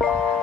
Bye.